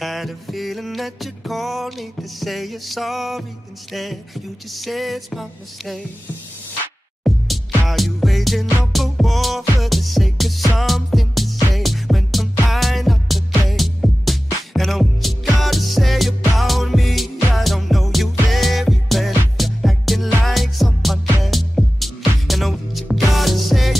Had a feeling that you called me to say you're sorry instead. You just said it's my mistake. Are you waging up?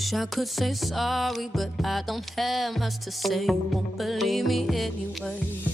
Wish I could say sorry, but I don't have much to say. You won't believe me anyway.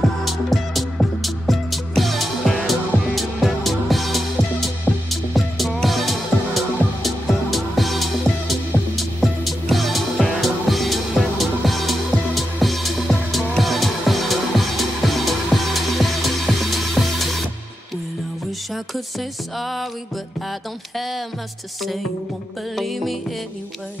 I could say sorry, but I don't have much to say. You won't believe me anyway.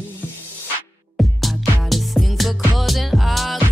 I got a thing for causing arguments.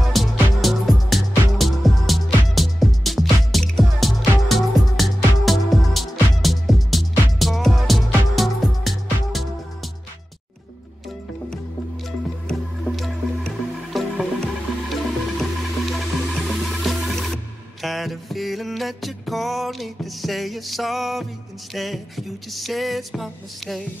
Had a feeling that you called me to say you're sorry instead. You just said it's my mistake.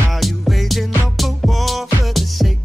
Are you waging up a war for the sake?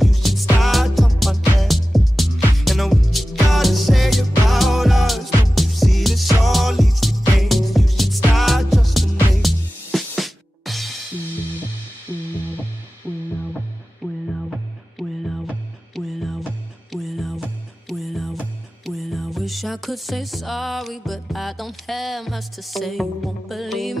Wish I could say sorry, but I don't have much to say. You won't believe me.